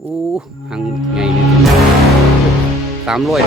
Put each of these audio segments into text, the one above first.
โอ้หังใหญ่เลยสามร้อย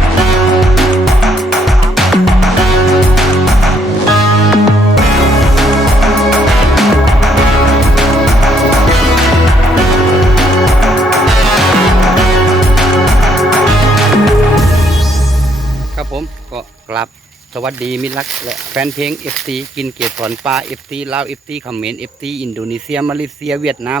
สวัสดีมิตรรักและแฟนเพลง FT กินเกียรติสอนปลา FT ลาว FT เขมร FT อินโดนีเซียมาเลเซียเวียดนาม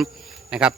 นะครับ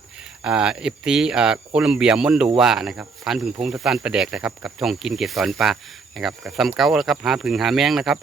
เอ่า FT อ่าโคลัมเบียมอนโดวานะครับพันผึ่งพงทะซานประแดกนะครับกับช่องกินเกียรติสอนปลานะครับกับซ้ำเก้าแล้วครับหาผึ่งหาแมงนะครับ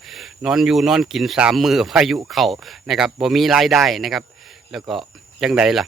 นอนอยู่นอนกินสามมือพายุเข่านะครับบ่มีรายได้นะครับ แล้วก็จังใดล่ะ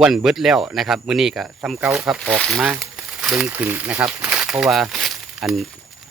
วันเบิดแล้วนะครับมื้อนี้ก็ซ้ำเก้าครับออกมาเบิ่งผึ่งนะครับ เพราะว่าอัน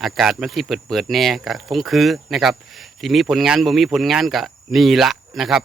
อากาศมันสิเปิดเปิดแน่ก็คงคือนะครับสิมีผลงานบ่มีผลงานก็นี่ละนะครับ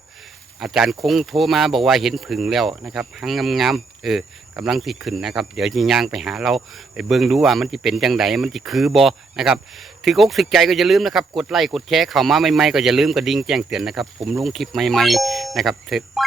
อาจารย์คงโทรมาบอกว่าเห็นผึ่งแล้วนะครับหังงามๆเออกำลังสิขึ้นนะครับ เดี๋ยวจิย่างไปหาเราไปเบิ่งดูว่ามันจะเป็นจังไดมันจะคือบ่นะครับถือกกสึกใจก็อย่าลืมนะครับ กดไลค์กดแชร์เข้ามาใหม่ๆก็อย่าลืมกระดิ่งแจ้งเตือนนะครับ ผมลงคลิปใหม่ๆนะครับ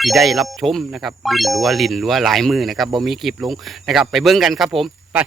ที่ได้รับชมนะครับลินลัวลินลัวหลายมือนะครับบ่มีคลิปลงนะครับ ไปเบิ่งกันครับผมไป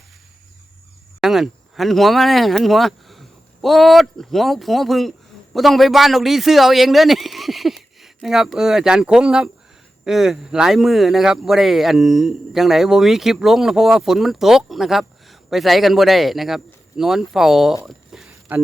ยังเงิน หันหัวมาเลยหันหัวโป๊ดหัวหัวพึ่งไม่ต้องไปบ้านดอกดีซื้อเอาเองเด้อนี่นะครับ เอออาจารย์คงครับ เออ หลายมือนะครับบ่ได้อันจังไหนบ่มีคลิปลงเพราะว่าฝนมันตกนะครับ ไปใส่กันบ่ได้นะครับ นอนเฝ้าอัน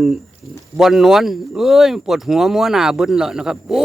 บอลนอนเอ้ยปวดหัวมัวหน้าบึนแล้วนะครับโอ้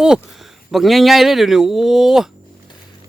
บักใหญ่ๆเลยเดี๋ยวนี้โอ้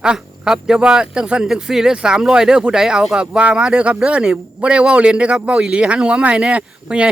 อะ ครับจะว่าจังสั้นจังสี่เลยสามร้อยเด้อผู้ใดเอากับว่ามาเด้อครับเด้อนี่บ่ได้ว้าเล่นเด้อครับว้าอีหลีหันหัวมาให้แน่พ่อใหญ่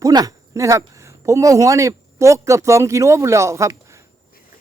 พูดน่ะนี่ครับ ผมว่าหัวนี่ตกเกือบสองกิโลพุ่นแล้วครับ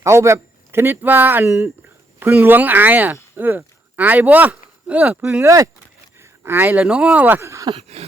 เอาแบบชนิดว่าอันพึ่งหลวงอายอะ เอออายบ่เออพึ่งเอ้ยอายละเนาะวะ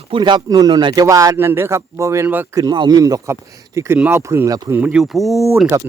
พูดครับนู่นนู่นน่ะจะว่านั่นเด้อครับบ่เว้นว่าขึ้นมาเอามิมดอกครับ ที่ขึ้นมาเอาพึ่งละพึ่งมันอยู่พูนครับ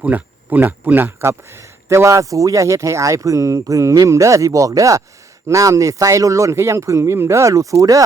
พูนน่ะพูนน่ะพูนน่ะครับ แต่ว่าสูอย่าเฮ็ดให้อายพึ่งพึ่งมิมเด้อที่บอกเด้อน้ำนี่ใส่ล้นๆคือยังพึ่งมิมเด้อหลุดสูเด้อ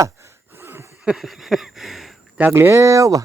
จากเลี้ยวบ่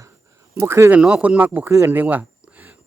บ่คือกันเนาะคนมักบ่คือกันเรียกว่า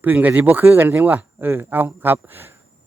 พึ่งกับสิบ่คือกันเรียกว่าเออเอาครับ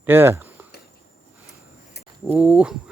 เด้อโอ้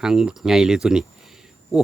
หังใหญ่เลยตัวนี้โอ้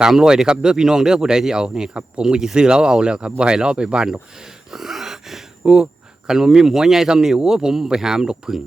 สามร้อยเด้ครับเด้อพี่น้องเด้อผู้ใดที่เอานี่ครับผมก็จะซื้อแล้วเอาแล้วครับบ่ให้เราเอไปบ้านดอกโอ้คันว่ามิมหัวใหญ่ซ้ำนี่โอ้ผมไปหามดอกพึ่ง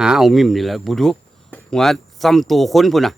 หาเอามิมนี่แหละบุดูหัวซ้ำตัวคนพุ่นน่ะ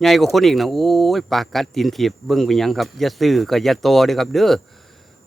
ใหญ่กว่าคนอีกนะโอ้ยปากกัดตีนถีบเบิ่งเป็นยังครับอย่าซื้อก็อย่าโตเด้อครับ เด้อ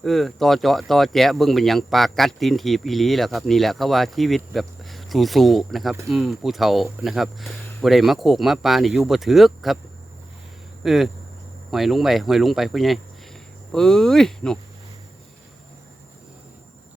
เออต่อเจาะต่อแจะเบิ่งเป็นยังปากกัดตีนถีบอีหลีแหละครับ นี่แหละเขาว่าชีวิตแบบสู้ๆนะครับ อืมผู้เฒ่านะครับบ่ได้มาโคกมาปลานี่อยู่บ่ถึกครับ เออหอยลงไปหอยลงไปพ่อใหญ่เอ้ยหนู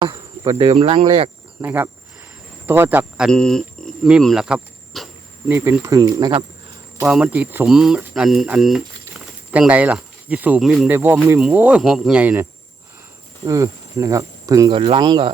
อะประเดิมล่างแรกนะครับต่อจากอัน มิมล่ะครับ นี่เป็นผึ่งนะครับ ว่ามันจิสมอันอันจังใดล่ะจิสูมิมได้บ่มิมโอ้ยหัวบักใหญ่เนี่ยเออนะครับผึ่งก็ลังก็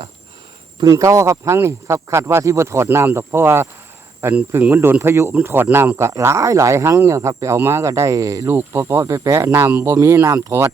ผึ่งเก้าครับพังนี่ครับคาดว่าที่บ่ถอดน้ำดอกเพราะว่าอันผึ่งมันโดนพายุมันถอดน้ำก็หลายหลายหั้งเนี่ยครับไปเอามาก็ได้ลูกเปาะๆแปะๆน้ำบ่มีน้ำถอด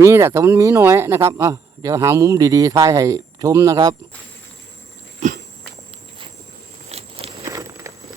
มีแต่แต่มันมีน้อยนะครับอะเดี๋ยวหามุมดีๆถ่ายให้ชมนะครับ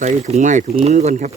ใส่ถุงไม้ถุงมือก่อนครับ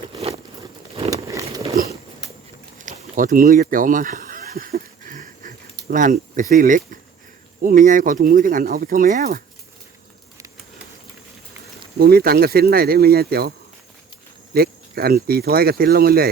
ขอถุงมือยัดเต๋วมาร้านไปซี่เล็กโอ้มีไงขอถุงมือจังอันเอาไปเท่าแม่วะบ่มีตังค์ก็เซ็นได้ได้ไม่ใช่เต๋วเล็กอันตีถ้อยก็เซ็นลงมาเรื่อย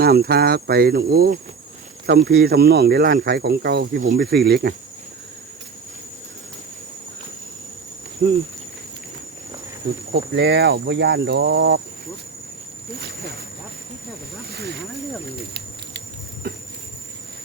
น้ำทาไปหนูโอ้ซัมพีซัมนองในร้านขายของเก่าที่ผมไปซื้อเล็กไงอืม จุดครบแล้วบ่ย่านดอก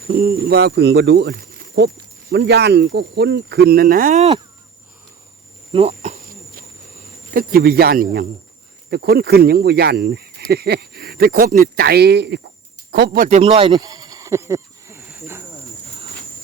อืมว่าผึ่งบดุครบมันย่านก็ค้นขึ้นนะนะเนาะถ้าจิบย่านอหย่างแต่ค้นขึ้นยังบ่ย่านแต่ครบนี่ใจครบว่าเต็มร้อยนี่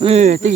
เออที่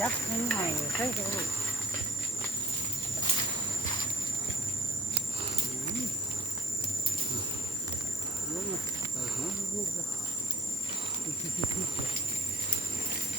จับนิดหน่อยค่อยดู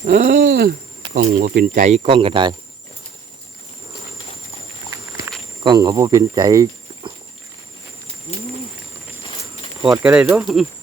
เออกล้องบ่เป็นใจกล้องก็ได้กล้องก็บ่เป็นใจถอดก็ได้ด้วย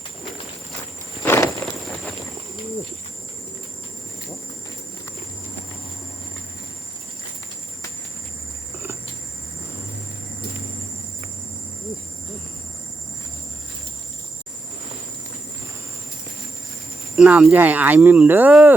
น้ำจะให้อายมิมเด้อ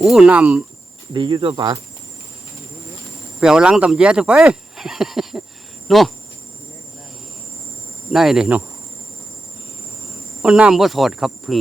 อู้น้ำดีอยู่ตัวป่าเปลียวลังตำแยเถอะไปโน่ได้เลยโน่เพราะน้ำบ่ถอดครับพึ่ง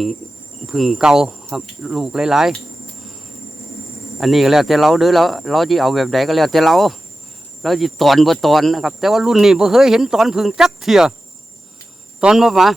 พึ่งเก่าครับ ลูกหลายๆ อันนี้ก็แล้วแต่เราเด้อเราเราจะเอาแบบใดก็แล้วแต่เรา เราจะตอนบ่ตอนนะครับ แต่ว่ารุ่นนี้บ่เคยเห็นตอนพึ่งจักเทียตอนบ่ป่า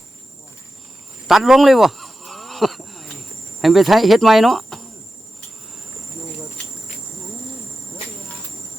ตัดลงเลยวะให้ไปใช้เฮ็ดใหม่เนาะ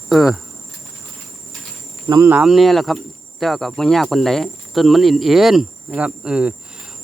เออน้ำหน้ำเนี่ยแหละครับเจ้ากับมันยากคนไหนต้นมันอินเอ็นนะครับเออ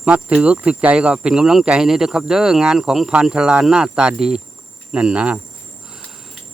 มักถืออกถือใจก็เป็นกำลังใจให้นี่นะครับ เด้องานของพันธลาหน้าตาดี นั่นนะ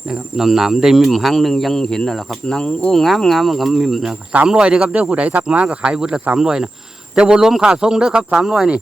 นะครับน้ำหน้ำได้มิมหังหนึ่งยังเห็นนั่นแหละครับนางโอ้งามงามมันก็มิมนะสามร้อยเด้อครับเด้อผู้ใดทักมาก็ขายบุตรละสามร้อยนะแต่บ่รวมค่าส่งเด้อครับสามร้อยนี่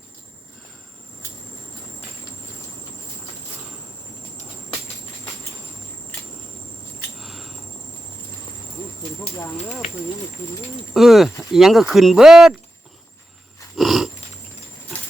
ขึ้นทุกอย่างเลยพึ่งยังไม่ขึ้นเลยเอออยังก็ขึ้นเบิด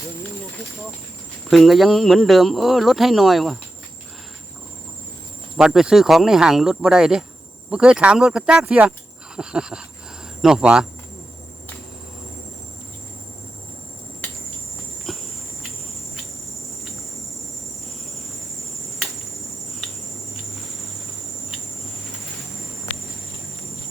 เรื่องนี้โมคิดเนาะพึ่งก็ยังเหมือนเดิม เออลดให้หน่อยวะ บัดไปซื้อของในห้างรถบ่ได้เด้บ่เคยถามรถกระจากเสียเนาะฝา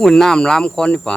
อุ่นน้ำล้ำคนนี่ป่ะ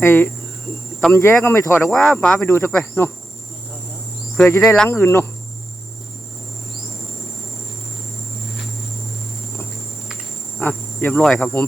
ไอ้ ตำแยก็ไม่ถอดหรอกว่าป๋าไปดูเถอะไปเนาะเพื่อจะได้ล้างอื่นเนาะอะเรียบร้อยครับผม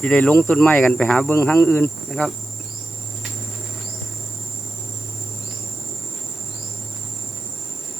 จะได้ลงต้นไม้กันไปหาเบิ้องทั้งอื่นนะครับ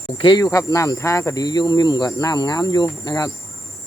โอเคอยู่ครับน้ำท่าก็ดีอยู่มิมก็น้ำงามอยู่นะครับ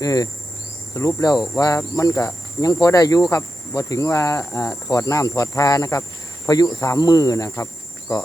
เออสรุปแล้วว่ามันก็ยังพอได้อยู่ครับ บ่ถึงว่าอถอดน้ำถอดทานะครับ พายุสามมือนะครับ ก็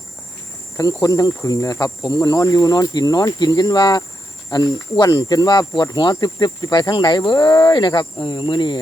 ทั้งคนทั้งผึ่งเลยครับ ผมก็นอนอยู่นอนกินนอนกินจนว่า อันอ้วนจนว่าปวดหัวตึบๆจะไปทางไหนเว้ยนะครับเออมื้อนี้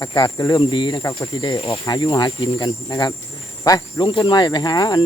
อากาศก็เริ่มดีนะครับก็ที่ได้ออกหาอยู่หากินกันนะครับ ไปลงต้นไม้ไปหา อัน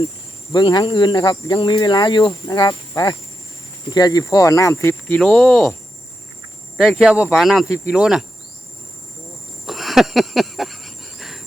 เบิ้งหางอื่นนะครับ ยังมีเวลาอยู่นะครับ ไปแค่จีพ่อน้ำสิบกิโลได้แค่ว่าป่าน้ำสิบกิโลนะ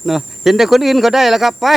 เนาะเห็นแต่คนอื่นก็ได้แล้วครับไป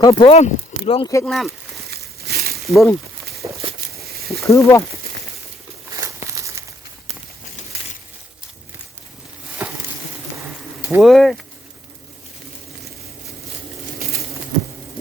ครับผมลองเช็คน้ำเบิ้งคือบ่เว้ย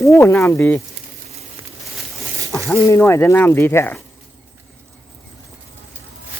อู้น้ำดีทั้งนี้น้อยจะน้ำดีแท้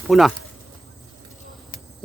พูดหน่อย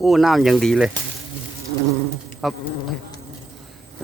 อู้น้ำยังดีเลย ครับ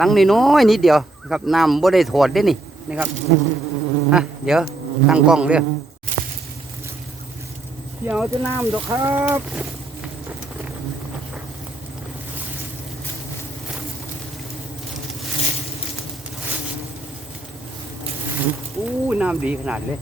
ลังน้อยนิดเดียวครับน้ำบ่ได้ถอดได้นี่นะครับอะเดี๋ยวตั้งกล้องเด้อเดี๋ยวจะน้ำดอกครับอู้น้ำดีขนาดเลย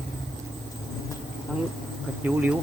ทั้งกระจิ๋วหลิว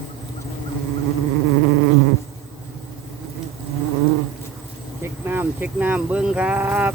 เช็คน้ำ เช็คน้ำเบิ้งครับ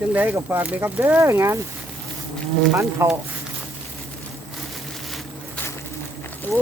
จังไดก็ฝากเลยครับเด้องานพันเถาโอ้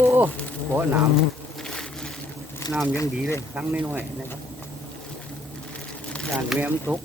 ขอน้ำ น้ำยังดีเลยตั้งน้อยๆนะครับด่านแม่มนตก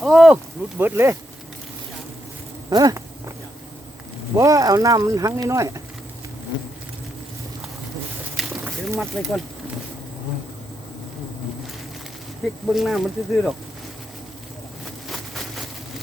โอ้หลุดเบิดเลยฮะว่าเอาน้ำมันทั้งน้อยๆเดี๋ยวมัดไว้ก่อนเช็คเบิ้งน้ำมันซื่อๆดอก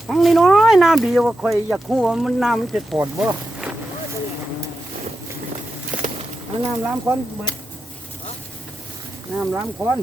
ฟังนี่น้อยน้ำดีว่าคอยอยากคู่ว่ามันน้ำมันจะปอดบ่เอาน้ำล้างคนเบิดน้ำล้างคน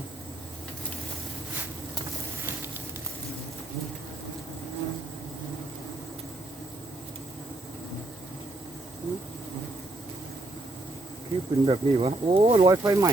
ที่เป็นแบบนี้วะโอ้ลอยไฟใหม่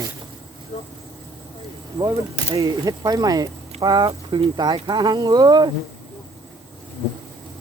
ลอยเป็นไอเฮ็ดไฟใหม่ปลาพึ่งตายค้าหังเอ้ย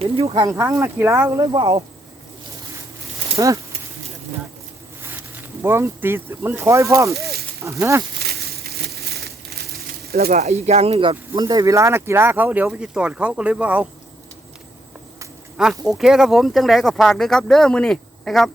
นอยู่ข้างทางนักกีฬาก็เลยบ่เอาฮะบ่มันตีมันคอยพร้อมฮะแล้วก็อีกอย่างหนึงก็มันได้เวลานักกีฬาเขาเดี๋ยวไปติดตอเขาก็เลยบ่เอาอะโอเคครับผมจังไดก็ฝากด้วยครับ เด้อมือนี้นะครับ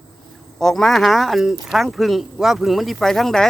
ออกมาหาอันทางพึ่งว่าพึ่งมันที่ไปทางใด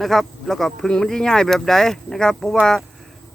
นะครับ แล้วก็พึ่งมันที่ง่ายแบบใดนะครับ เพราะว่า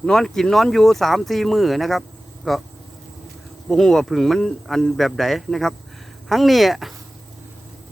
นอนกินนอนอยู่สามสี่มือนะครับ ก็ บ่ฮู้ว่าผึ่งมันอันแบบใดนะครับทั้งนี้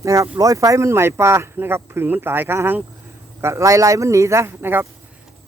นะครับร้อยไฟมันใหม่ปลานะครับผึ่งมันตายค้างหังก็ไล่ๆมันหนีซะนะครับ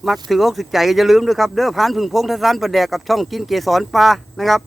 มักถืออกสึกใจก็อย่าลืมด้วยครับเด้อพานผึ่งพงทัศนประแดกกับช่องกินเกสรปลานะครับ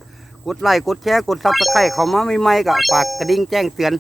กดไลค์กดแชร์กดซับสไครต์เขามาใหม่ๆก็ฝากกระดิ่งแจ้งเตือน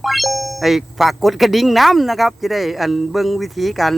ไอ้ฝากกดกระดิ่งน้ำนะครับ จะได้อันเบิ่งวิธีการ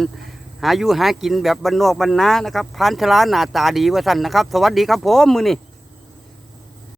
หาอยู่หากินแบบบ้านนอกบ้านนานะครับพานชลาหน้าตาดีว่าสั่นนะครับ สวัสดีครับผมมือนี่